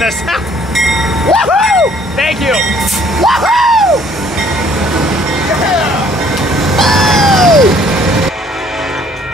this. Woohoo! Thank you. Woohoo!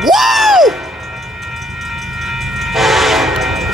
Woo!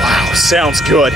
Wow, sounds good.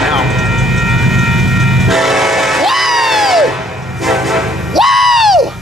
Now. Woo! Woo!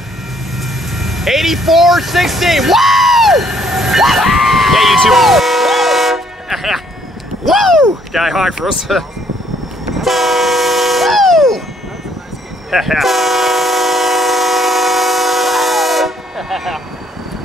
84, 60. Woo! Yeah, you too. Guy hard for us.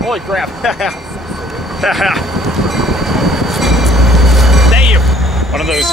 Holy crap. Thank you. One of those.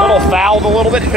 Little fouled a little bit.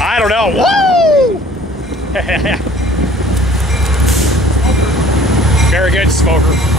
I don't know. Woo! Very good, smoker.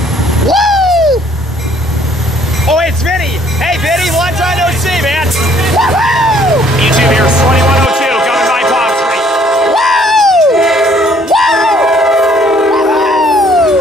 Woo! Oh, it's Vinny. Hey, Vinny, long time no see, man. Woohoo! YouTube here, 2102, coming by Palm Street. Woo!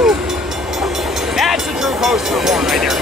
Woo! That's the true poster one right there.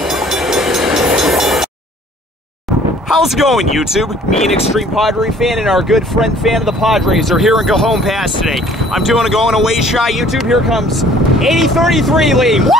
How's it going, YouTube? Me, an extreme Padre fan, and our good friend fan of the Padres are here in Cajon Pass today. I'm doing a going away shot, YouTube. Here comes 8033 Lee. Woo!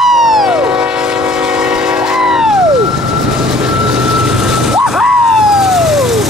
Woohoo!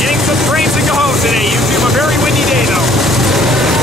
Getting some frames in Cajon today, YouTube. A very windy day, though.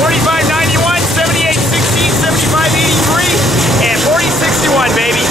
4591, 7816, 7583, and 4061, baby.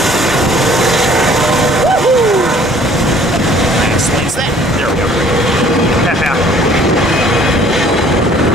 Woohoo! That explains that. There we go.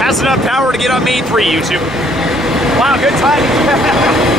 Has enough power to get on main three, YouTube. Wow, good timing.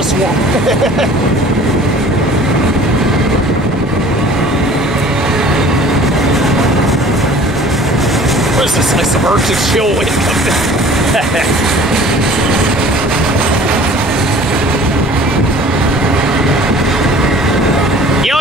Dress warm. what is this? Like some Arctic chill wind coming in?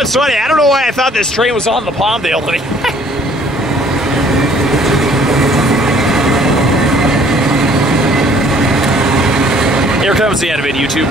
It's funny. I don't know why I thought this train was on the Palmdale today. Here comes the end of it, YouTube.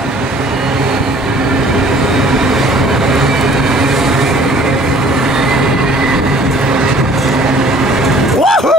Woohoo!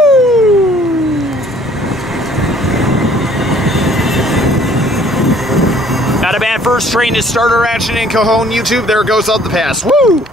Not a bad first train to start our action in Cajon, YouTube. There goes up the pass. Woo!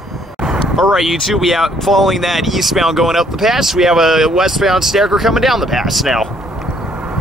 All right, YouTube, we have following that eastbound going up the pass. We have a westbound stacker coming down the pass now.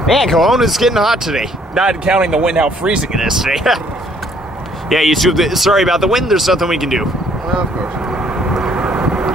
Man, Cajon is getting hot today. Not counting the wind, how freezing it is today. yeah, YouTube, sorry about the wind. There's nothing we can do. Well, of course.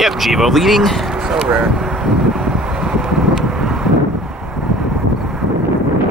Yep, Gevo leading. So rare.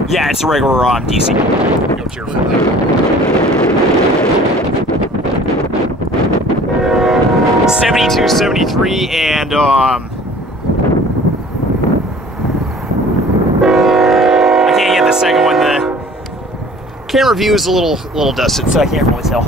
Yeah, it's a regular um, DC. No cheer for. 72, 73, and um. I can't get the second one. The camera view is a little, little dusted, so I can't really tell.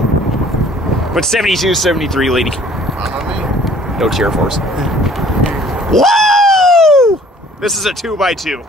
But 72, 73, lady. Uh, No cheer for us. Woo! This is a two by two.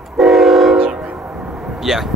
Yeah.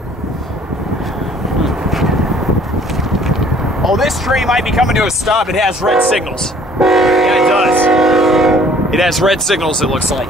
Oh, this train might be coming to a stop. It has red signals. Yeah, it does. It has red signals, it looks like.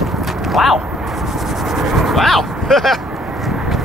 Wow. Wow.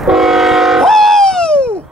Woo!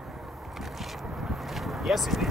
Yes, they do.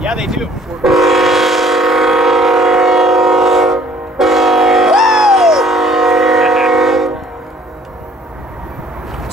Yeah, they do.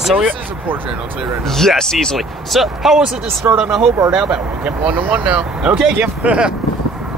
So we, this is a poor train, I'll tell you right now. Yes, easily. So, how was it to start on a Hobart outbound one, Kim? One to one now. Okay, Kim.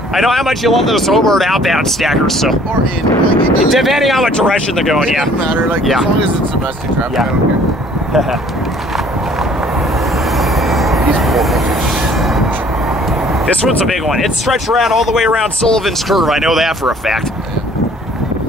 I know how much you love those Hobart outbound stackers, so Or in. Like, it depending on what direction they're going, it yeah. doesn't matter. Like, Yeah. as long as it's domestic traffic, Yeah. I don't care. This one's a big one. It's stretched around all the way around Sullivan's Curve. I know that for a fact.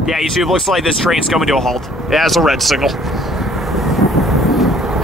Yeah, YouTube looks like this train's coming to a halt. It has a red signal.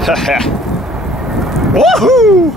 Woohoo!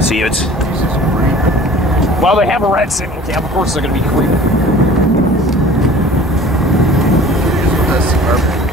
See, it's He's just creeping. well, they have a red signal cam. Of course, they're going to be creeping.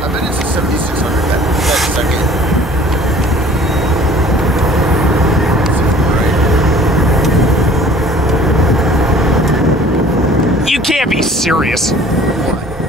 I bet it's a 7600. That, that second. Right. You can't be serious.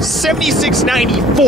7694.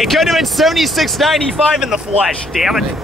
it could have been 7695 in the flesh, damn it.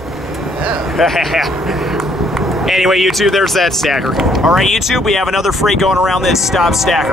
Anyway, YouTube, there's that stacker. All right, YouTube, we have another freight going around this stop stacker.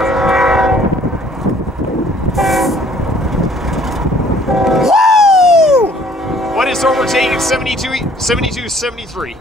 Woo! What is overtaking 72, 72 73?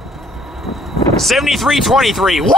73 23. Woo! Woo!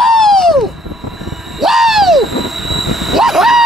Woohoo!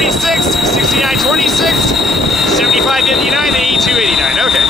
68 36, 69 26, 75 59, 82 89. Okay.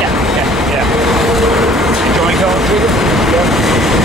Yeah, yeah, yeah. Enjoying going through it?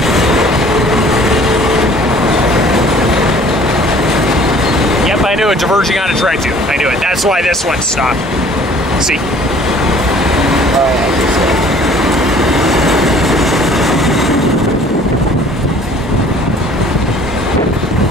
Yep, I knew it. Diverging on a track too. I knew it. That's why this one stopped. See.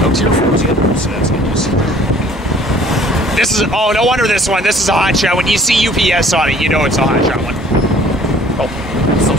Oh, tier four so that's good news. This is oh no wonder this one. This is a hot shot. When you see UPS on it, you know it's a hot shot one. Oh, so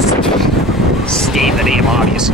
state the name obvious.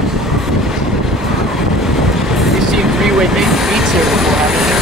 You've seen three-way beat- beats here before,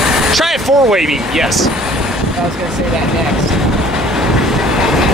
four beat, yes. I was gonna say that next.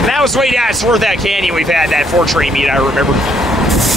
That was way down towards that canyon we've had that four train meet, I remember.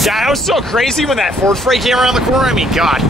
God, I was so crazy when that Ford freight came around the corner. I mean, God.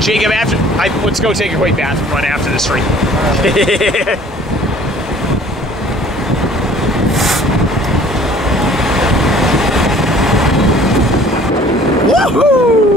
Jacob, after I, let's go take a quick bathroom run after the stream. Woohoo!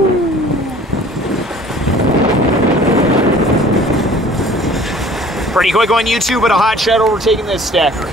Pretty quick on YouTube, but a hot shot overtaking this stacker.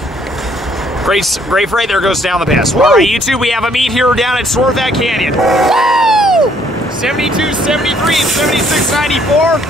Great, great freight. There goes down the pass. All right, YouTube, we have a meet here down at Swarthout Canyon. 72, 73, and 76, 94.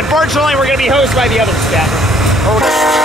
Unfortunately, we're going to be hosted by the other stacker.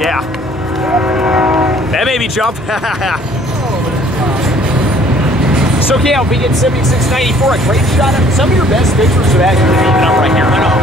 Yeah. That made me jump. so, Cal, we get 76, 94. A great shot. At some of your best pictures of actually being up right here. I know.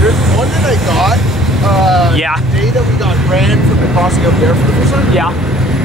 There's one that I got. Uh, Yeah. the Day that we got ran from the crossing up there for the first time. Yeah.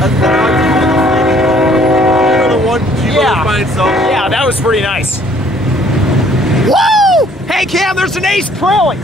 And then I got the You know the one Yeah. Yeah, that was pretty nice. Woo! Hey, Cam, there's an ace trailing.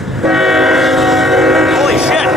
Holy shit.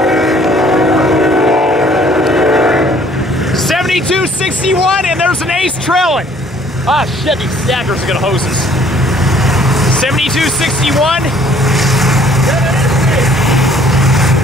72 61, and there's an ace trailing. Ah, shit, these stackers are gonna hose us. 72 61.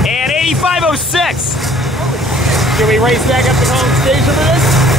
And 8506. Can we race back up to home station for this?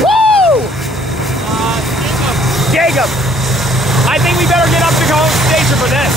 Woo! Jacob, I think we better get up to home station for this.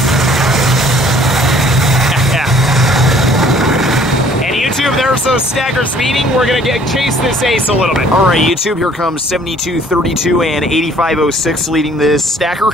and YouTube, there's those stackers meeting. We're gonna get chase this ace a little bit. All right, YouTube, here comes 7232 and 8506 leading this stacker.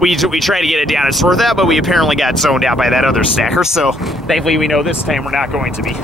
We, we tried to get it down at Swarthout, but we apparently got zoned out by that other stacker, so thankfully we know this time we're not going to be.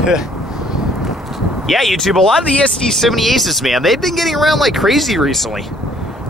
yeah, YouTube, a lot of the SD70 Aces, man, they've been getting around like crazy recently.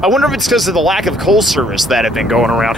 I wonder if it's because of the lack of coal service that have been going around.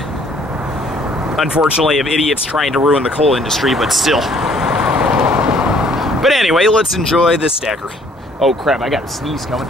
Unfortunately, of idiots trying to ruin the coal industry, but still. But anyway, let's enjoy this stacker. Oh crap, I got a sneeze coming.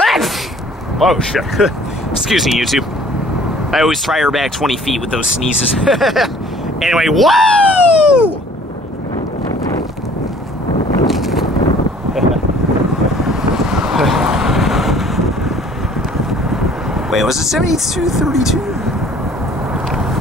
Ah! Oh shit. Excuse me, YouTube. I always fire back 20 feet with those sneezes. anyway, whoa! Wait, was it 7232?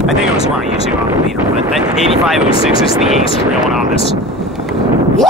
I think it was wrong YouTube on the meter, but that 8506 is the ace trailing on this. Woo!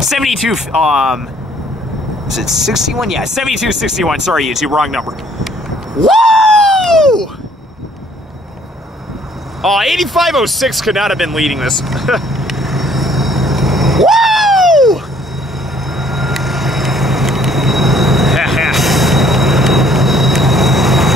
Seventy-two. Um, is it sixty-one? Yeah, seventy-two, sixty-one. Sorry, YouTube, wrong number. Woo! Oh, 8506 could not have been leading this. Woo!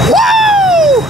Woo!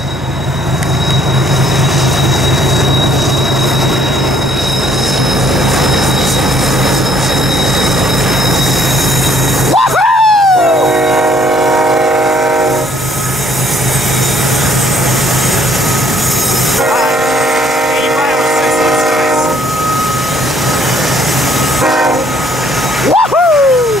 Woohoo!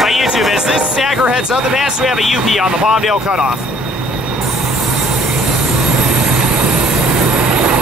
My YouTube is this stacker heads up the pass. We have a UP on the Palmdale cutoff.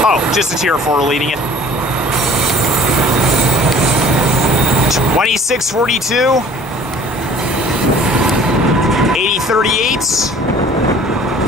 Oh, just a tier four leading it. 2642. 8038.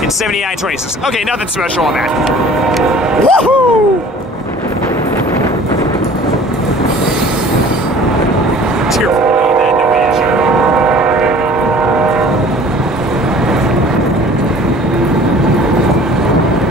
And 7926. Okay, nothing special on that. Woohoo! Tier four lead, that no issue.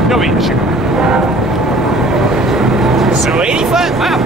No issue. So 85? Wow.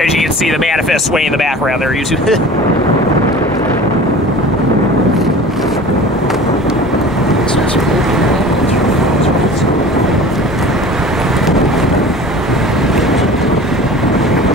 As you can see, the manifest way in the background there, YouTube.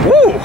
Woo!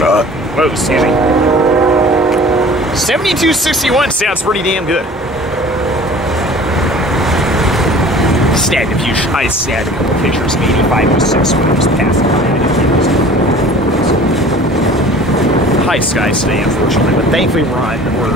Uh, whoa, excuse me. 7261 sounds pretty damn good. snagged a few, I snagged a couple pictures of 8506 when it was passing by. High skies today, unfortunately, but thankfully we're on. We're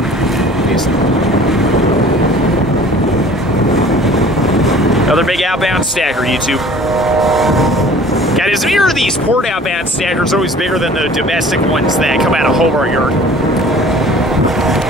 Another big outbound stacker, YouTube. God, is either these port outbound stackers always bigger than the domestic ones that come out of Hobart Yard?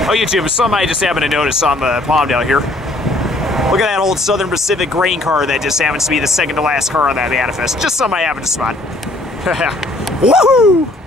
Oh, YouTube, I just happened to notice on the Palmdale here. Look at that old Southern Pacific grain car that just happens to be the second to last car on that manifest. Just something I happened to spot. Woohoo!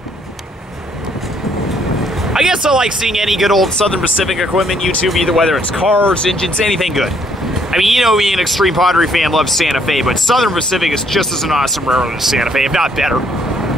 Guess like seeing any good old Southern Pacific equipment YouTube, either whether it's cars, engines, anything good. I mean, you know me, an extreme Padre fan, loves Santa Fe, but Southern Pacific is just as an awesome railroad as Santa Fe, if not better.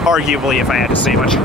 Arguably, if I had to say much.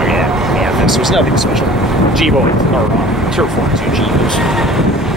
That. Man, this was nothing special. G-Boy, or uh, Tier 42 G-Boys.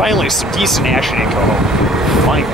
Finally, some decent action in Cajon. Finally.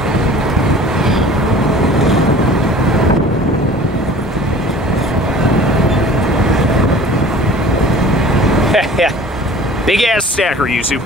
Big ass stacker, YouTube.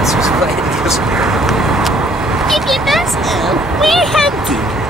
This was quite interesting. If you must know, we're hunting.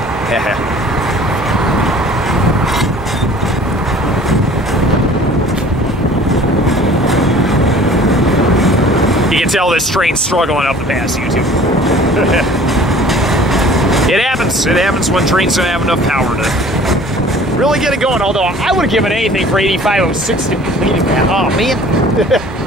You can tell this train's struggling up the pass, YouTube. it happens. It happens when trains don't have enough power to really get it going. Although I would have given anything for 8506 to be leading that. Oh, man.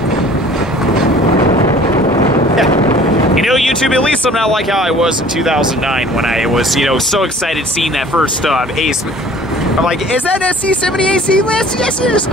You know, YouTube, at least I'm not like how I was in 2009 when I was, you know, so excited seeing that first uh, Ace. I'm like, is that SD70 AC list? Yes, it is.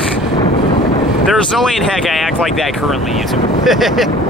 There's no way in heck I act like that currently, YouTube.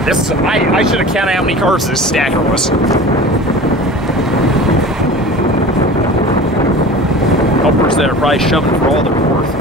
yeah, this I, I should have counted how many cars this stacker was. Helpers that are probably shoving for all they're worth.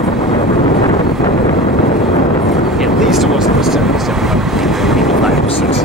At least it wasn't the 77, maybe 5 or 6.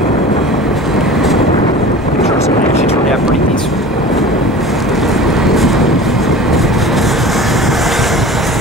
I'm sure actually turned out pretty decent.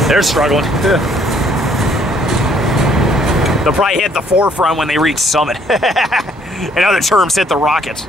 They're struggling. They'll probably hit the forefront when they reach summit. In other terms, hit the rockets.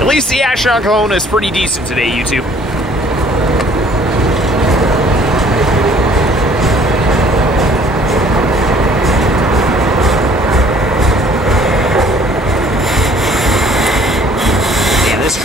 At least the on Kelowna is pretty decent today, YouTube.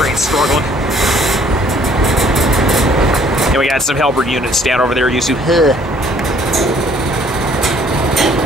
Train's struggling. And we got some helper units down over there, YouTube.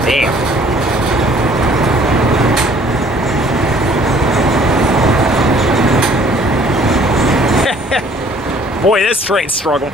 Damn. Boy, this train's struggling.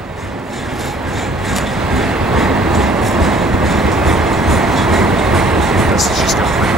This is just going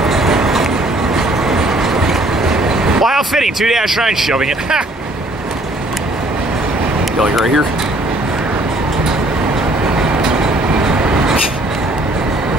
Well, how fitting. 2 dash 9 shoving it. Ha! Like right here.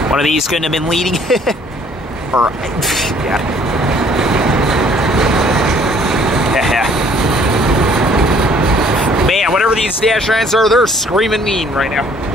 One of these couldn't have been leading. or, yeah. Man, whatever these dash nines are, they're screaming mean right now.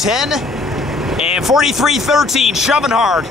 Fifty-two ten and forty-three thirteen, shoving hard.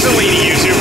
Mussolini YouTube.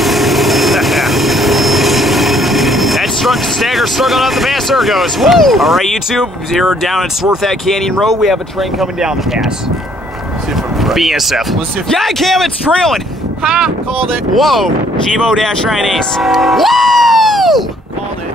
that struck stagger struggling out the pass. There goes. Woo! All right, YouTube. You're down at Swarthout Canyon Road. We have a train coming down the pass. Right. BNSF. Let's see yeah, Cam, it's trailing. Ha! Called it. Whoa. Gevo dash nine ace. Whoa! Called it.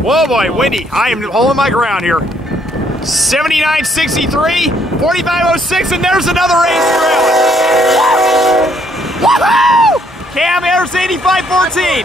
Whoa, boy, Wendy. I am holding my ground here. 79-63, 45-06, and there's another ace trailing. Woohoo! Cam, there's 85.14.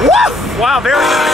Woo! Wow, very nice.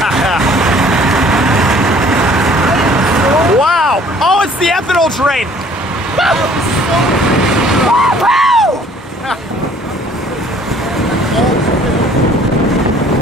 wow! Oh, it's the ethanol train.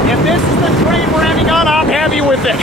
If this is the train we're ending on, I'm happy with it.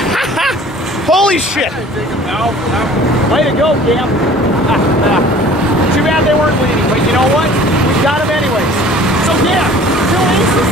Holy shit! Way to go, Cam. Too bad they weren't leading, but you know what? We got them anyways. So yeah, two aces.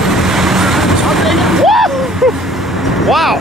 Take it. Woo! Wow.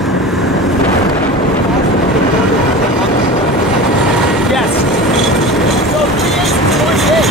Yes. So three aces, one day.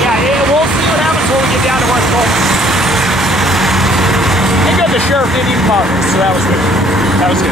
Yeah, yeah, we'll see what happens when we get down to West Colton. Thank God the sheriff didn't even bother so that was good. That was good.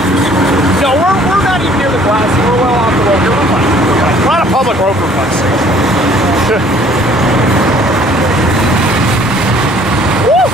No, we're, we're not even near the glass. We're well off the road here. We're fine. We're fine. We're on a public road for fuck's sake. Woo!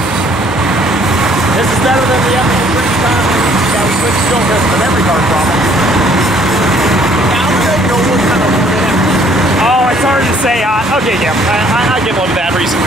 This is better than the other three times that we could still miss the memory card problem. Oh, it's hard to say. Uh, okay, yeah, I, I, I give one to that reason.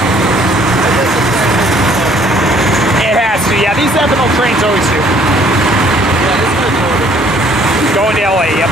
It has to, yeah. These ethanol trains always do. Going to LA, yep.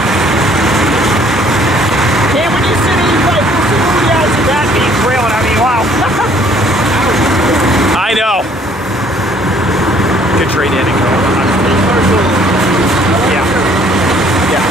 Yeah, when you sit 85, who else is that being trailing? I mean, wow. I know. Good trade ending. Yeah. Yeah.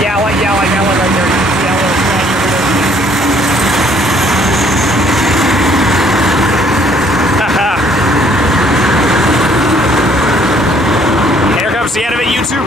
Yeah, like, yeah, like that one right there. Yeah, little shiny over there. Comes the end of it, YouTube.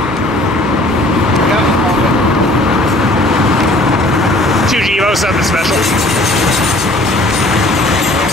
Two Gevos, something special.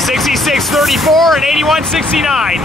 66.34 and 81.69.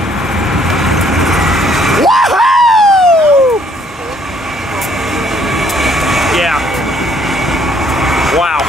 Woohoo! Yeah. Wow.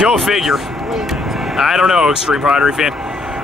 Go figure. I don't know, Extreme Padre fan.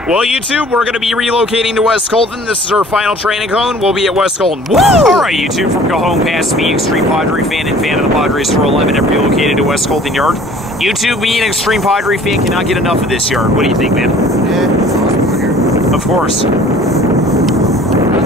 Well, YouTube, we're going to be relocating to West Colton. This is our final training cone. We'll be at West Colton. Woo! All right, YouTube, from Cajon Past me, Extreme Padre fan and fan of the Padres for 11, and relocated to West Colton Yard. YouTube, me and Extreme Padre fan cannot get enough of this yard. What do you think, man? Yeah, it's awesome out here. Of course. I'm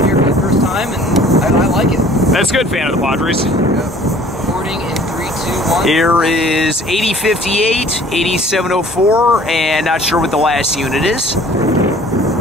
here for the first time, and I, I like it. That's good, fan of the Padres. Recording in three, two, one. Here is 8058, 8704, and not sure what the last unit is.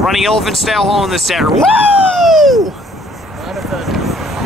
Running elephant style hauling this Saturday. Woo! Not a.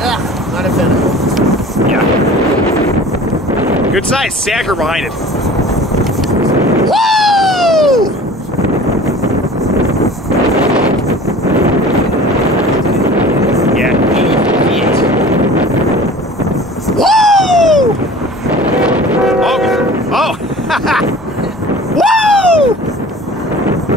Yeah, not a fan. Yeah. Good size Sacker behind it.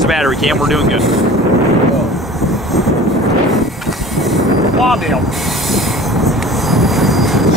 still four bars of battery, Cam. We're doing good. Lawdale.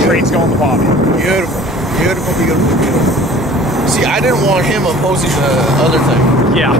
Train's going to Bobby. Beautiful. Beautiful, beautiful, beautiful. See, I didn't want him opposing the other thing. Yeah.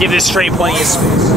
Give this train plenty of space.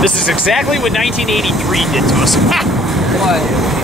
This is exactly what 1983 did to us. What?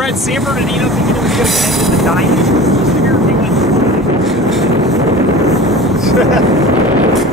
Were at San Bernardino thinking it was going to end in the 90s.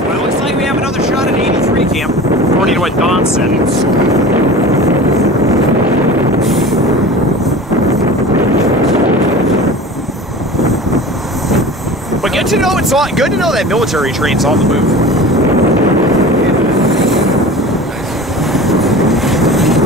well, it looks like we have another shot at 83, Cam. According to what Don said. But good to know it's. Good to know that military train's on the move.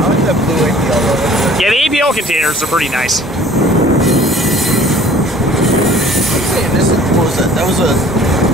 I like that blue APL logo. Yeah, containers are pretty nice. Say, this is, what was that? That was a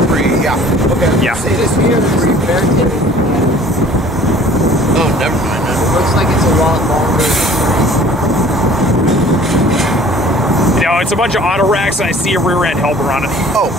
three, yeah. Okay. Yeah. Say this here is barricaded. Oh, never mind It looks like it's a lot longer. You know, it's a bunch of auto racks, and I see a rear end helper on it. Oh,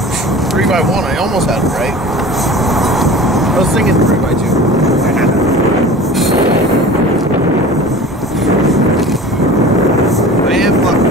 three by one. I almost had it right. I was thinking three by two. I am lucky.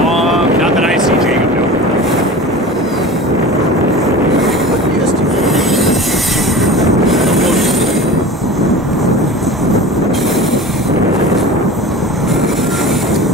Um, not that I see Jacob do. But yes,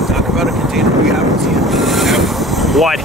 Talk about a container we haven't seen. What?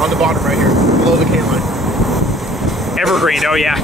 On the bottom right here, below the can line. Evergreen, oh yeah.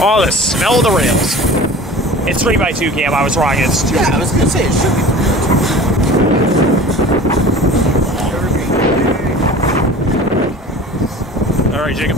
Oh, the smell of the rails. It's 3x2 cam, I was wrong. It's 2 Yeah, I was going to say it should be All right, Jacob.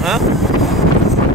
Huh?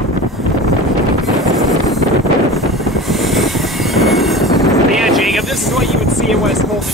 Yeah, Jacob, this is what you would see at West Colton.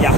Yeah.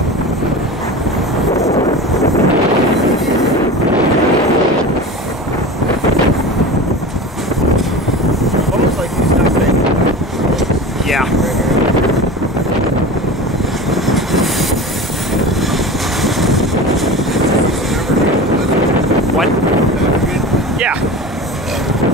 Almost like he's not fake. Yeah. What? Yeah.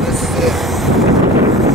This is it.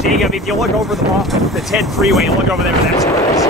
Jacob, if you look over the bo- the 10 freeway, look over there, that's where it is.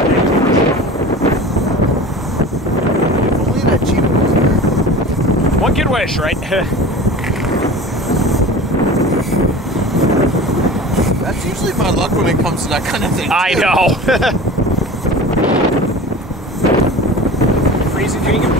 If only that Jeep was there. One could wish, right? That's usually my luck when it comes to that kind of thing. I know. Freezing, Jacob?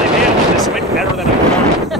They've handled this wind better than I thought.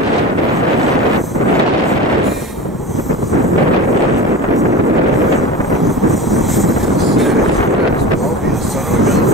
Well, be the son of a gun.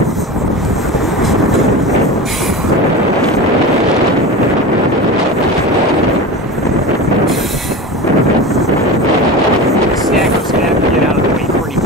Snacker's gonna have to get out of the way pretty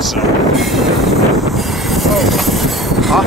so. Huh?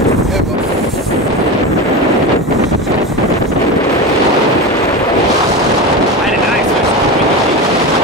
Yeah, I did not expect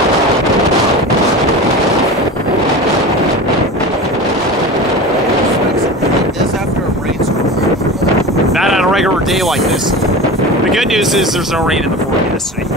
this after a rainstorm. Not on a regular day like this. The good news is there's no rain in the forecast today. I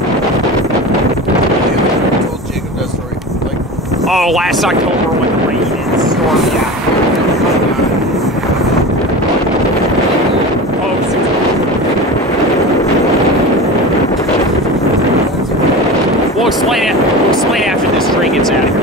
told Jacob that story. Like, Oh, last October when the rain and storm, yeah. Oh, six- We'll explain it. We'll explain after this train gets out of here.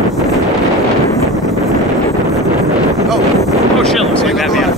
oh, Oh shit, looks like that man.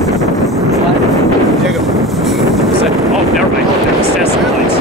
Jacob. Is that- Oh, never mind. There's Tesla lights.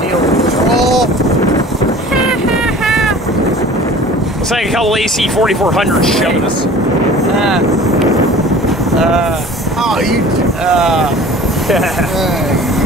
Deal. Oh, Looks like a couple AC 4400s shoving us. oh, you.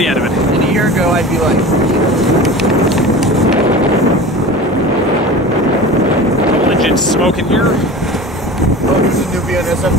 the end of it. And a year ago, I'd be like. Double engine smoke in here. Oh, there's a new BNSF.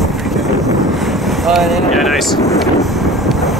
Uh, yeah, nice.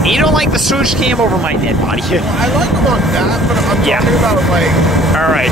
You don't like the swoosh cam over my dead body. Well, I like them on that, but I'm yeah. talking about like. All right,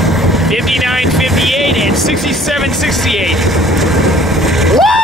59, 58, and 67, 68. Woo!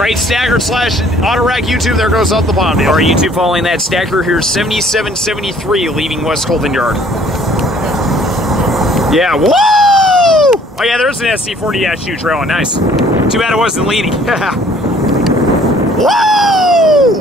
Great stacker slash auto rack YouTube. There goes up the bomb. All right, YouTube following that stacker here 77, 73, leaving West Colton Yard. Yeah, whoa! Oh, yeah, there's an SD40-2 trailing. Nice. Too bad it wasn't leaning. whoa!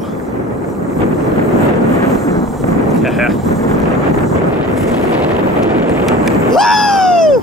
Woo!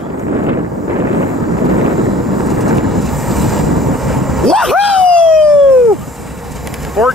Woohoo!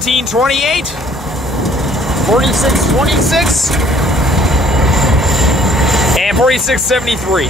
1428, 4626, and 4673.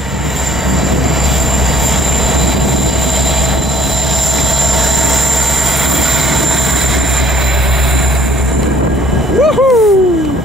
Woohoo!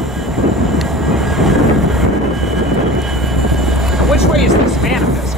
Which way is this manifest?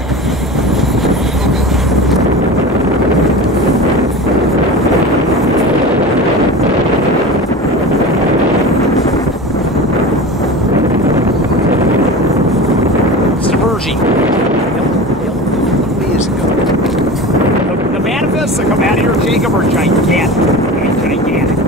Diverging. What way is it going? The, the manifests that come out of here, Jacob, are gigantic. Okay, gigantic.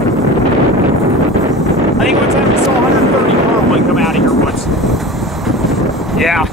I think one time we saw 130 per one come out of here once. Yeah.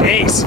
Jeez.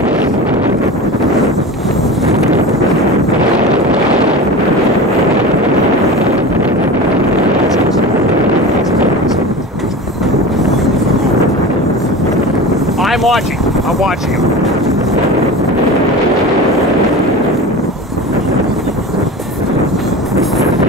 I'm watching him.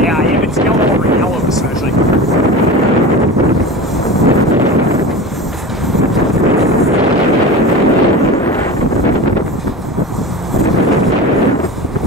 Yeah, if it's yellow over yellow, especially.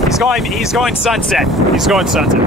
He's going. He's going sunset. He's going sunset.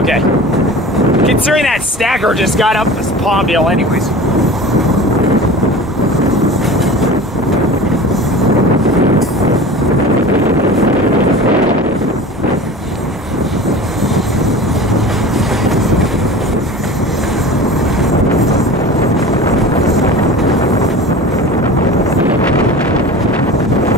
Okay. Considering that stacker just got up this Palmdale, anyways.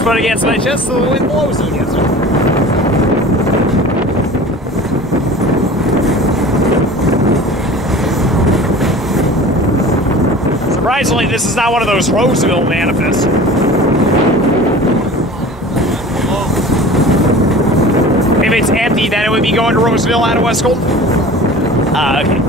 Put against my chest so the wind blows it against it. Surprisingly, this is not one of those Roseville manifests. If it's empty, then it would be going to Roseville out of West Colton. Ah, okay.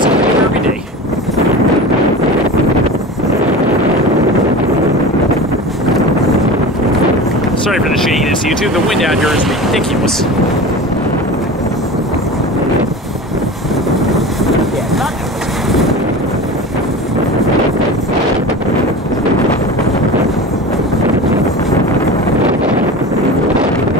Something new every day. Sorry for the shadiness, YouTube. The wind out here is ridiculous. Yeah, not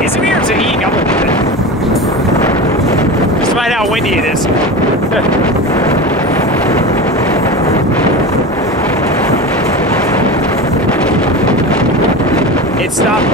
It's weird to heat up a little bit. Despite how windy it is. it stopped.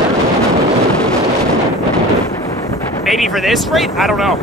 This rate? I don't know.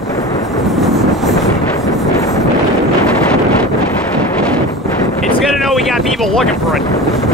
It's good to know we got people looking for it.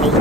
One.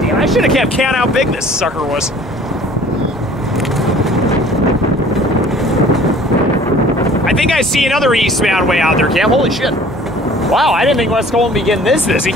Damn, I should have kept count how big this sucker was. I think I see another eastbound way out there, Cam. Holy shit. Wow, I didn't think West Colton would be getting this busy.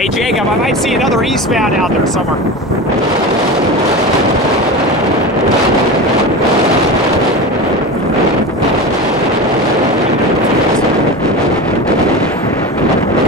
Hey, Jacob, I might see another eastbound out there somewhere.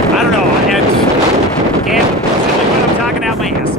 I don't know. And, and simply when I'm talking out my ass.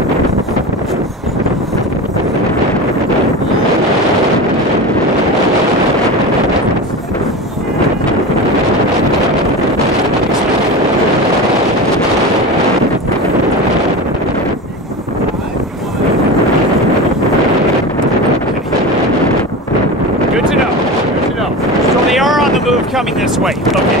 Good to know. Good to know. So they are on the move coming this way. Okay.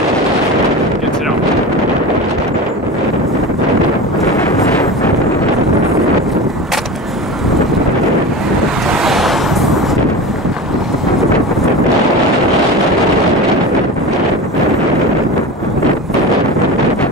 Good to know.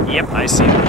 Yep, I see it.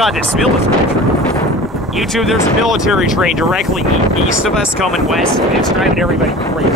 God, this military train. YouTube, there's a military train directly east of us coming west, and it's driving everybody crazy.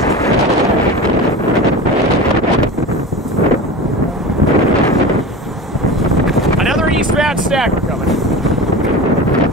Another eastbound stacker coming.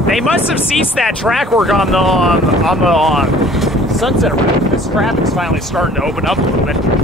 They must have ceased that track work on the um, on the um, Sunset Road. This traffic's finally starting to open up a little bit.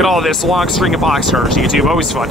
Look at all this long string of boxcars, YouTube. Always fun.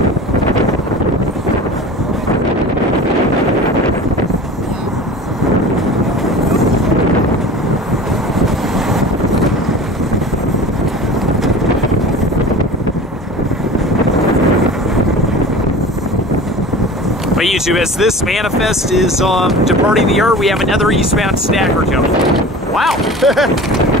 But YouTube, as this manifest is um, departing the Earth, we have another eastbound stacker coming. Wow.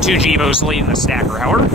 Two Gevos leading the stacker, however.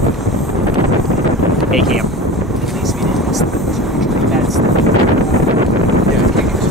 Hey, Cam. At least we didn't miss the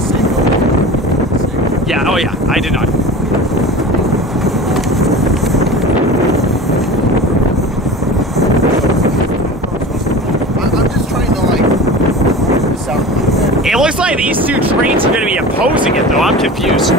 say go. Yeah, oh yeah, I did not. I, I'm just trying to like figure this out. in my head. It looks like these two trains are going to be opposing it, though. I'm confused.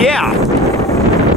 Yeah.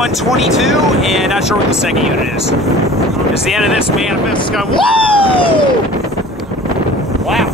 122, and not sure what the second unit is. It's the end of this manifest. It's going, whoa! Wow.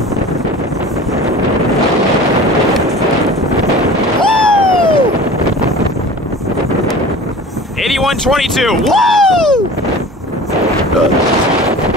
Woo! 8122. Whoa!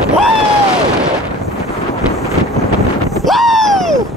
Woo! Woo!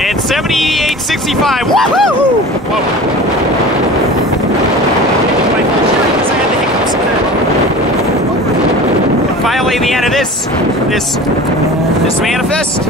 And 7865. Whoa! Finally, the end of this, this, this manifest.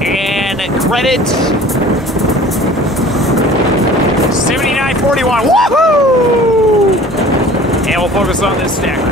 And credit seventy-nine forty-one. Woohoo! And we'll focus on this stacker.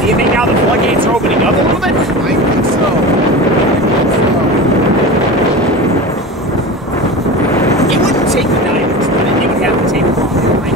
Do you think now the floodgates are opening up a little bit? I think so. It wouldn't take the diamonds, but it would have to take the long right?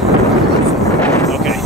Okay.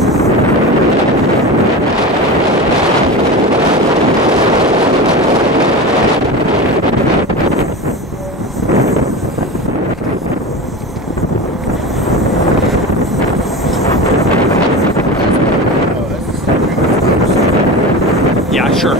Oh, that's just pretty much Yeah, sure.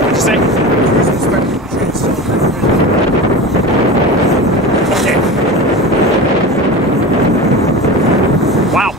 What'd you say? Okay. Wow.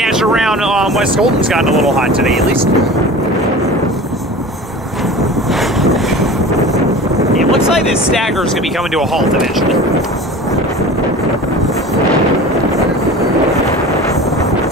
Ash around um, West Colton's gotten a little hot today, at least. It looks like this stacker is going to be coming to a halt eventually.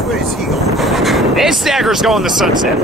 Way is he going? This stacker's going to sunset.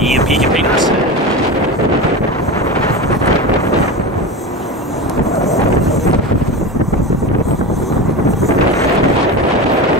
EMP containers.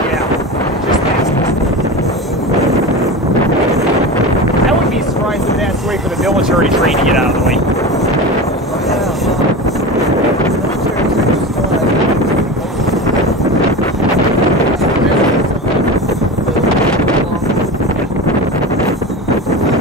Yeah, just past us. I wouldn't be surprised if that's the way for the military train to get out of the way.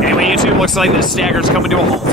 Anyway, YouTube looks like the stacker's coming to a halt.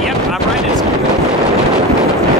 Yep, I'm right.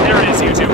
There. It is YouTube.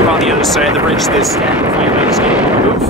On the other side of the bridge. This stacker finally is getting on the move.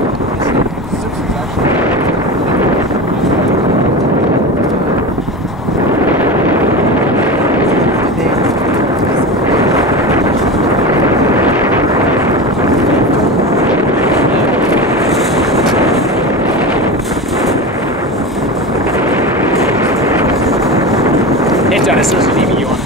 It does. There's a DPU on it.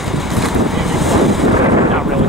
Not really.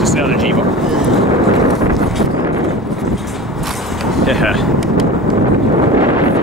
Just another Gevo. Yeah.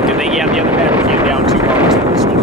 Good thing you have the other battery came down two bars on this one.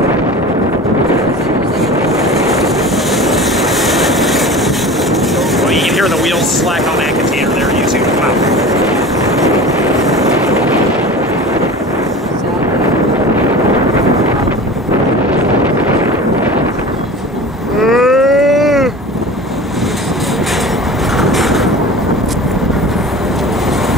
Well, you can hear the wheels slack on that container there, YouTube. Wow.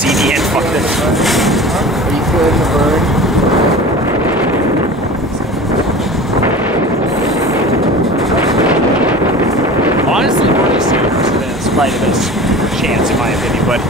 CDN fucked it. Are you feeling the bird? Honestly, Bernie Sanders in spite of his chance, in my opinion, but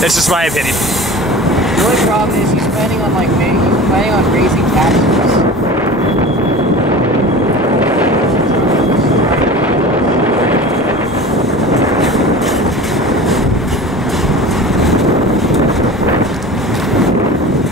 that's just my opinion. The only problem is he's planning on like ma- he's planning on raising taxes.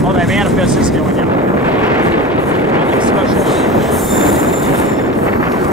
Oh, that manifest is going down.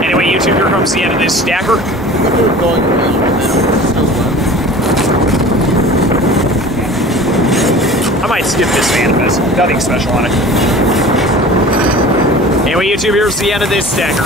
Anyway, YouTube, here comes the end of this stacker. Look at it going around and then over the I might skip this manifest. Nothing special on it. Anyway, YouTube, here's the end of this stacker.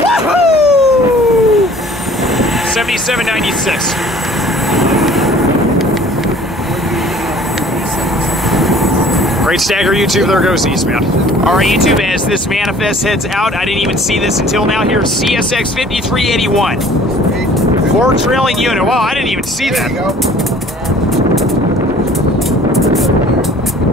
Woohoo! 7796. Great stacker, YouTube. There goes Eastbound. All right, YouTube, as this manifest heads out, I didn't even see this until now. Here's CSX 5381. Four trailing unit. Wow, I didn't even see that.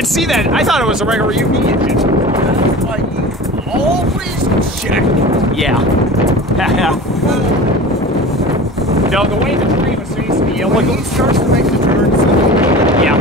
Even see that. I thought it was a regular UP engine. always check. Yeah. no, the way the tree was facing me, it When he starts to make the turns, it's yeah.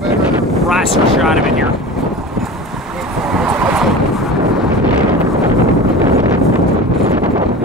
better. Raster shot him in here.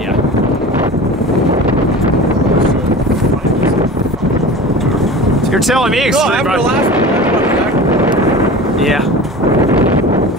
Yeah. You're telling me, No, extreme, after bro. the last one, that's what Yeah.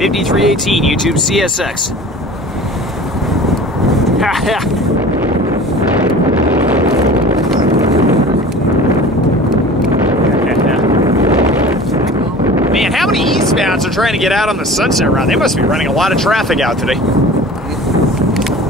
5318 YouTube CSX. Man, how many eastbounds are trying to get out on the Sunset Route? They must be running a lot of traffic out today.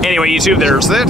Anyway, YouTube, there's that.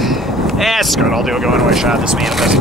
Eh, screw it. I'll do a going away shot of this manifest.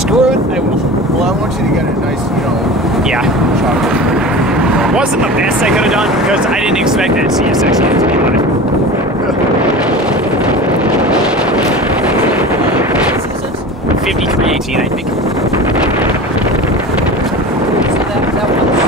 Screw it. I will. Well, I want you to get a nice, you know, Yeah. shot. Wasn't the best I could have done because I didn't expect that CSX to be on it. Fifty-three eighteen, I think. So that, that one's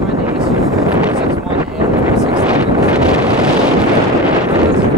for the AC61 and 63.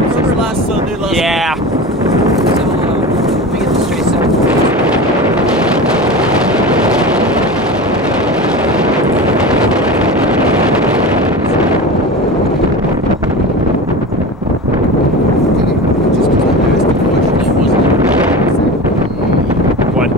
Remember last Sunday, last Yeah. So, um, let me get this straight. So, Just 'cause I asked the question, it wasn't. What?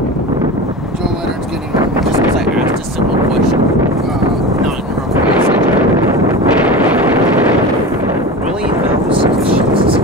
Joe Leonard's getting just because I asked a simple question. Uh, not in her face. William Mills. Jesus.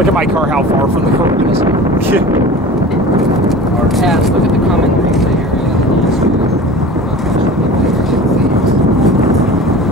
Look at my car, how far from the curb it is. Taz, look at the comment things that you're uh,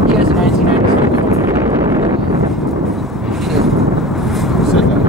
He has a 1996 Who said that?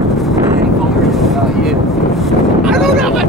about you. I don't know it.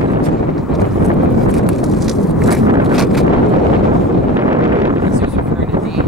Because he was referring to Dean.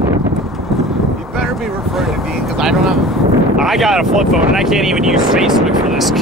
You better be referring to Dean because I don't have. I got a flip phone and I can't even use Facebook for this.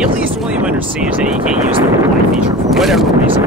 At least William understands that he can't use the reply feature for whatever reason.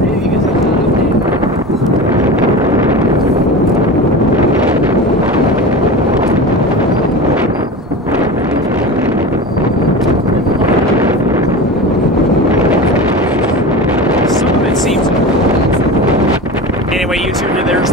Maybe because it's not updated. Some of it seems. Anyway, YouTube, there's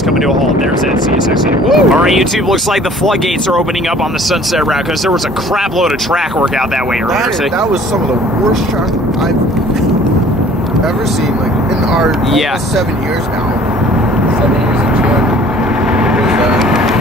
that coming to a halt. There's that CSX. Woo! All right, YouTube, looks like the floodgates are opening up on the Sunset Route because there was a crap load of track work out that way earlier That, is, that was some of the worst traffic I've ever seen. Like in our Yeah. seven years now. Seven years in jail.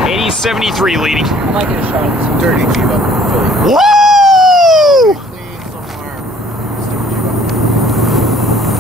It 8073 leading. I might get a shot at was this. uh, dirty Jeep up in Philly. Woo! Clean somewhere. Stupid Jeep up.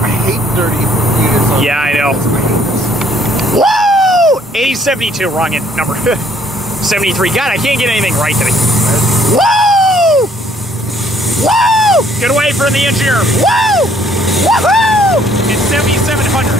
I hate dirty units. Yeah, I know. I hate this. Woo! 8072, wrong it, number. 73. God, I can't get anything right today. Woo! Woo! Good way for the engineer. Woo! Woohoo! It's 7700.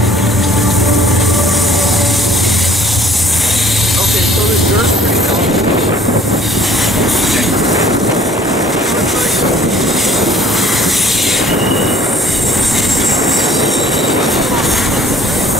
Okay, so this dirt street now.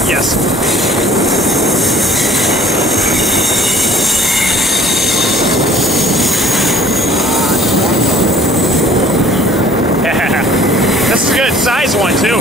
Yes. this is a good size one too.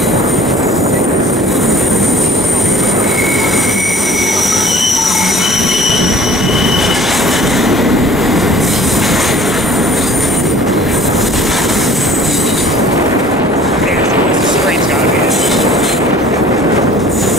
Man, this screen's gotta be it.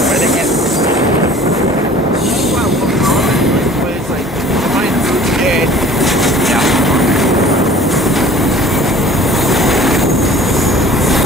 Where the heck? That's why I want to comment, but it's like, mine food's dead. Yeah.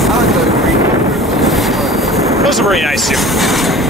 I like the green. Those are very nice too.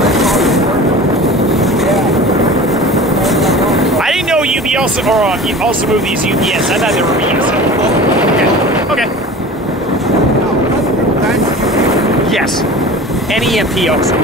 My car is perfect. Yeah. UP also, or uh, also move these UPS. I thought they were reused. Okay. Okay. Yes. And EMP also. You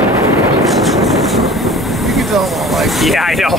can tell them all like Yeah, I know.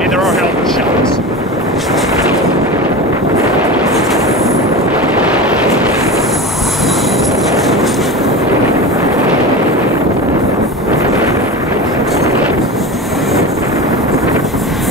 And there are helmet shells.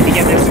Again, there's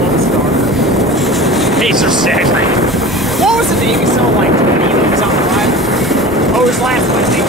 one star. Pacer staggering. What was the name he still liked when he was on the line? Oh, his last Wednesday.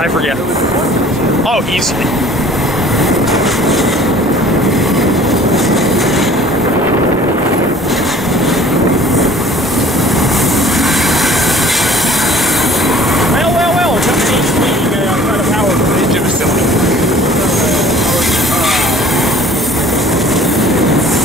I forget. Oh, easily. Well, well, well, it's up to HP uh, kind of power from the engine facility.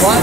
What?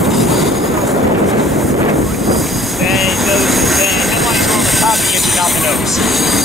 They, the, the headlights are on the top of the engine, not the nose.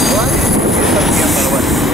What?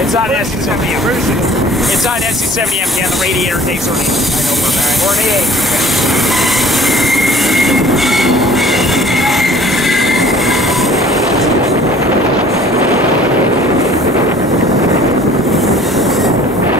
It's on SD70M. It's on SD70M, and the radiator takes her name. I know for a fact. Or an 8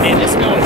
Man, this smell is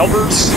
Helpers.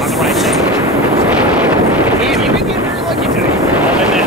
On the right side. Man, you've been getting very lucky today. I'll admit.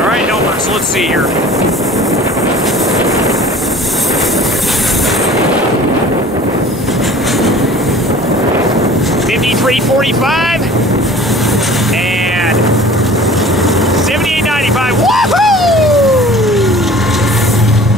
All right, helpers. Let's see here. Fifty-three forty-five and seventy-eight ninety-five. Woohoo!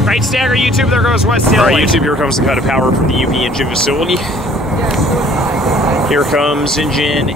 Right, Stacker YouTube. There goes West Hill. All right, YouTube. Here comes the cut of power from the UP engine facility. Here comes engine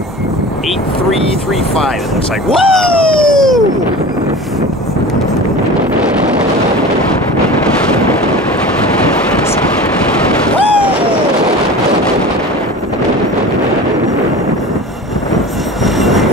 8335, it looks like. Woo!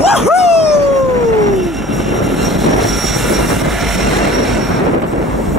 Woohoo!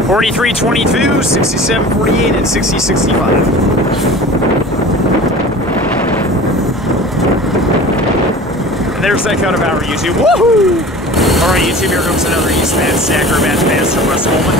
4322, 6748, and 6065. And there's that cut of our YouTube. Woohoo! All right, YouTube, here comes another Eastman Stacker Match Master Russ Coleman.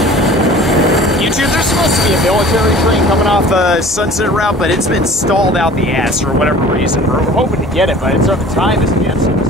YouTube, there's supposed to be a military train coming off the Sunset route, but it's been stalled out the ass for whatever reason. We're hoping to get it, but it's the time is against us.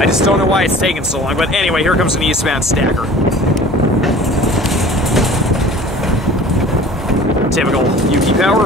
I just don't know why it's taking so long. But anyway, here comes an Eastman Stacker. Typical UP power.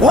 Woo!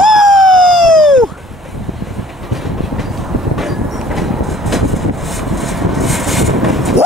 Woo!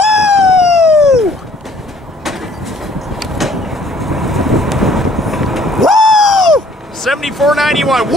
Woo! 7491. Woo!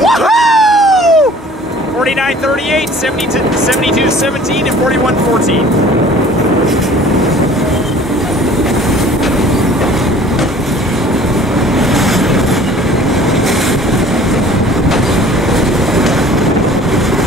Woohoo! 4938, 72, 7217, and 4114.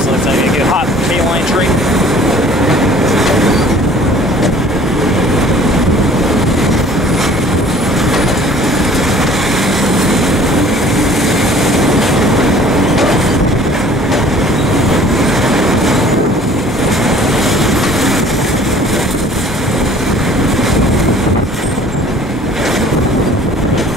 So looks like a good hot K-line drink.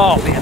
Oh man.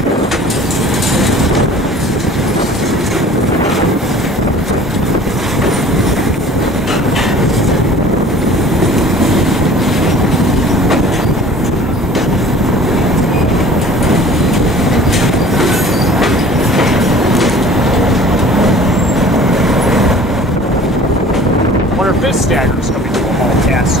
Wonder if this stacker's coming to a halt cast.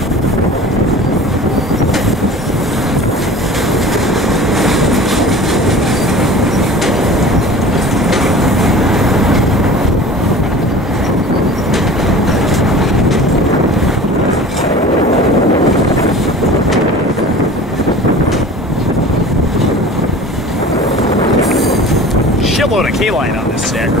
Shitload of K-line on this stacker.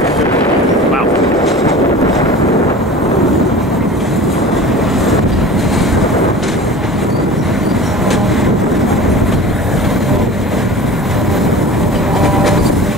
Wow.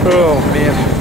Oh man.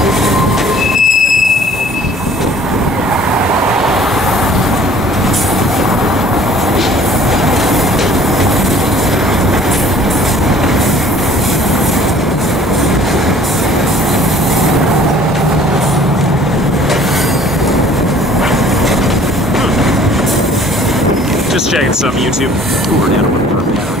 Just checking some YouTube. Ooh, we're down to one burn battery.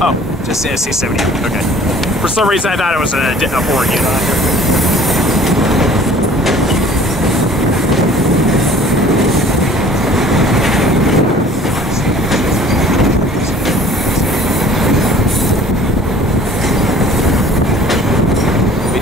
Oh, just say C70. Okay. For some reason, I thought it was a, a four unit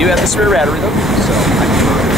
do have the spare battery though, so I can burn it.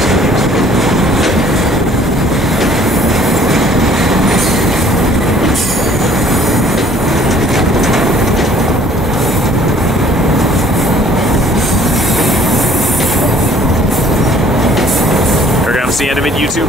Here comes the end of it, YouTube.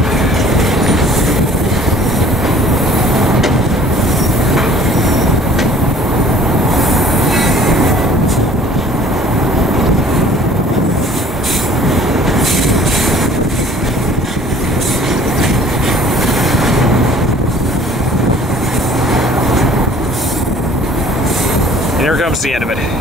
And here comes the end of it.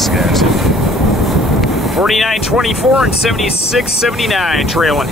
Oh, that's good. 49 24 and 76 79 trailing.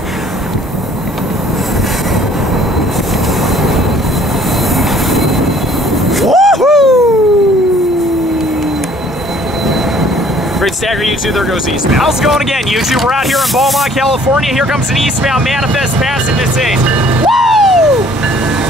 Woohoo! Great stacker YouTube, there goes eastbound. How's it going again, YouTube? We're out here in Beaumont, California. Here comes an eastbound manifest passing this ace. Woo!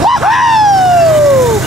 Woohoo!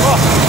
Oh.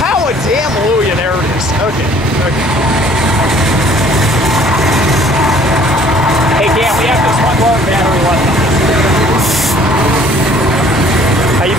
Hallelujah, there it is. Okay, okay. Hey, Dan, we have this one bar battery left on this.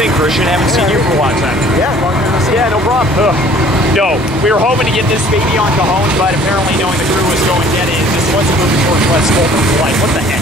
Been, Christian? Haven't seen you for a long time. Yeah, long time. Yeah, no problem. Ugh. No, we were hoping to get this baby on Cajon, but apparently knowing the crew was going dead end, this wasn't moving towards West Colton. Like, what the heck?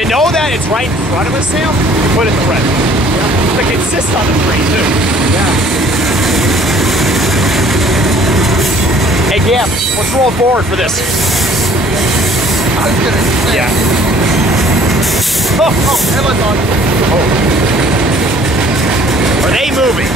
To know that it's right in front of us, Sam, put it in the red. Like, it insists on the screen, too. Yeah. Hey, Gam, let's roll forward for this. I was gonna say. Yeah. Oh, Oh, headlights on. Are they moving?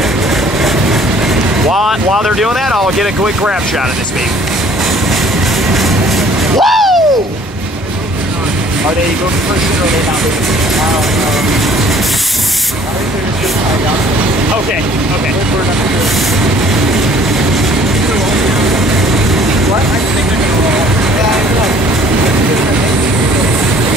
While, while they're doing that, I'll get a quick grab shot of this baby. Woo! Are they moving Christian or are they not moving? Okay, okay. What? I think they're gonna roll. Yeah, I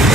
know.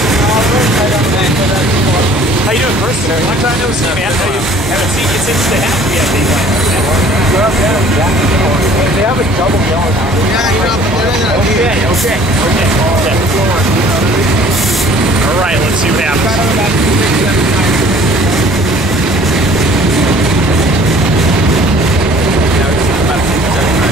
How you doing, Chris? Long time no see, man. How you, haven't seen you since the half yet. They have a double going on. Yeah, you're up there. Okay, okay, okay. okay. All right, let's see what happens.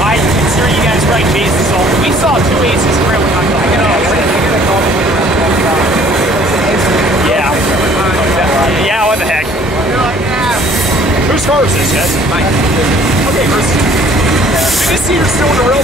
I consider you guys right bases all. We saw two aces trailing on the Yeah. Yeah, what the heck? Whose car is this? Mine. Okay, Chris. Good to see you're still in the real.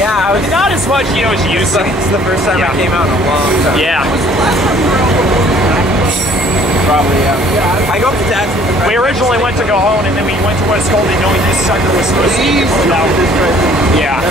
Yeah, I was, Not as much, you know, as you used to. it's the first time Yeah. I came out in a long time. Yeah. Probably, yeah. I go up to dad's with the We originally went to Cajon and then we went to West Goldie knowing this sucker was supposed to be out. Yeah.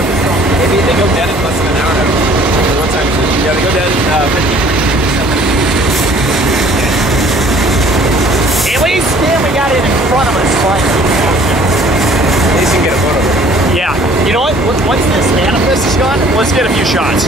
Maybe they go dead in less than an hour now. One time, yeah, they go in uh, 50. At least then we got it in front of us finally. At least you can get a photo. Yeah. You know what? What- Once this manifest is gone, let's get a few shots.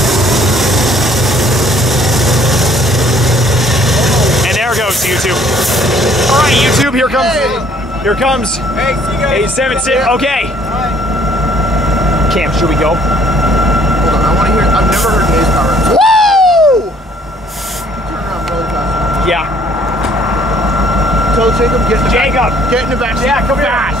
Get in the Jacob. Back, get in the back. seat. Yeah, come here. fast.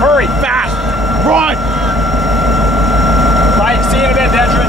Hurry, fast. Run. Bye. See you in a bit, Benjamin.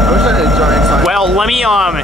I wish I had a giant sign. Well, let me um.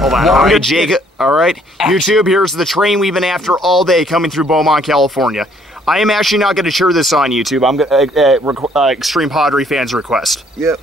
Hold on. I'm gonna Jacob. All right, YouTube. Here's the train we've been after all day coming through Beaumont, California. I am actually not going to share this on YouTube. I'm gonna uh, uh, requ- uh, Extreme Padre fans request. Yep.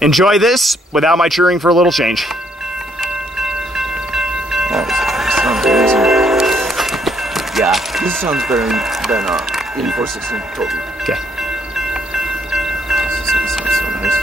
Enjoy this without my cheering for a little change. Yeah, this sounds better than uh, 8416 total. Okay. This is- sounds so nice.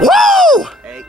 Woo! Hey,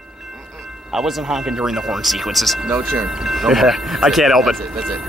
I wasn't honking during the horn sequences. no cheering. No. I can't help it. That's it. That's it.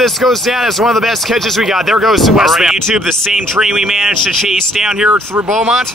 This goes down as one of the best catches we got. There goes West. All right, YouTube, the same train we managed to chase down here through Beaumont.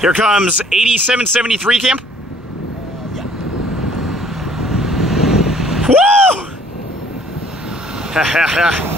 Here comes 8773 camp. Woo! Ha ha ha.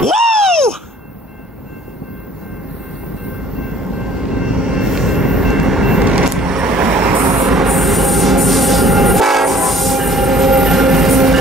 Woo!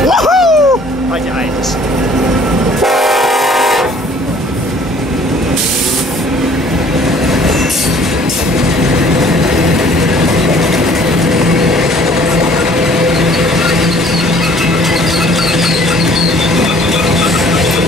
Woohoo! I died.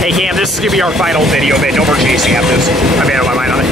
Hey Cam, this is gonna be our final video, man. No more chasing after this. I made up my mind on it.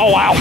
Oh wow.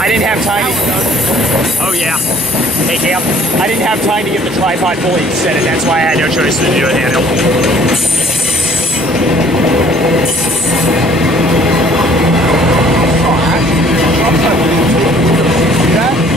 I didn't have time to. Oh yeah. Hey Cam, I didn't have time to get the tripod fully set it. That's why I had no choice to do it handheld.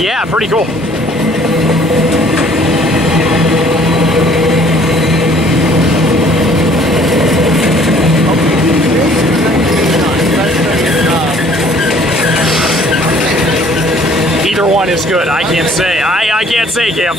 Yeah, pretty cool. Either one is good. I can't say. I, I can't say, Cam.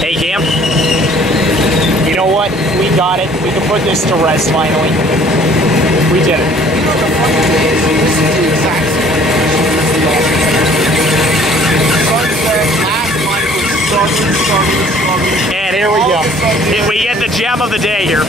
Hey, Cam. You know what? We got it. We can put this to rest finally. We did it. And here we go. We get the gem of the day here.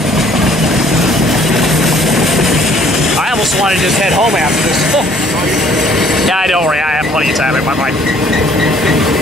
I almost want to just head home after this. yeah, I don't worry. I have plenty of time in my mind.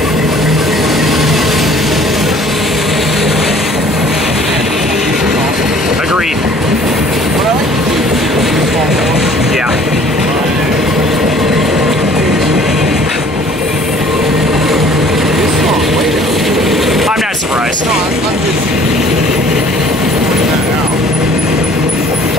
Agreed. Yeah. I'm not surprised.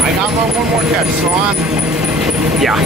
I got my one more catch, so I'm. Yeah.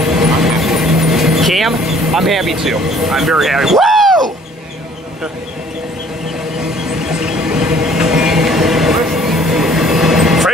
Cam, I'm happy too. I'm very happy. Woo!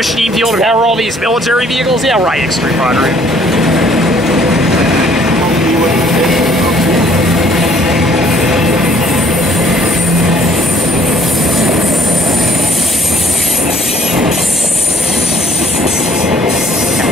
Steam fuel to power all these military vehicles? Yeah, right, Extreme Roderick.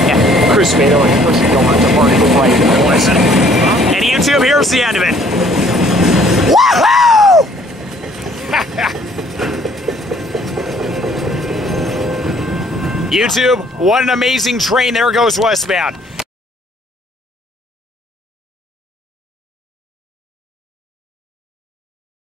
Yeah, cruise tomato and don't want the party right. And YouTube, here's the end of it. Woohoo! YouTube, what an amazing train. There goes westbound.